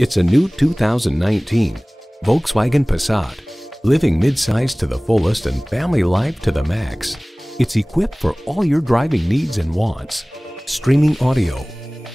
It's a new 2019 Volkswagen Passat. Living midsize to the fullest and family life to the max. It's equipped for all your driving needs and wants. Streaming audio,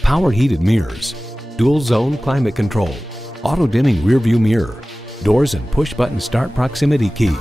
power heated mirrors, dual zone climate control, auto dimming rear view mirror, doors and push button start proximity key,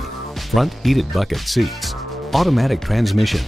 front heated bucket seats, automatic transmission,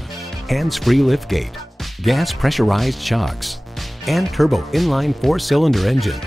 hands-free liftgate, gas pressurized shocks, and turbo inline four-cylinder engine.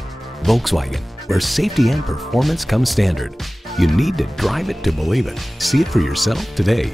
Volkswagen, where safety and performance come standard. You need to drive it to believe it. See it for yourself today.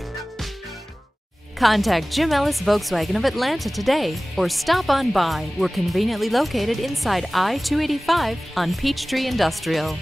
Contact Jim Ellis Volkswagen of Atlanta today or stop on by. We're conveniently located inside I 285 on Peachtree Industrial.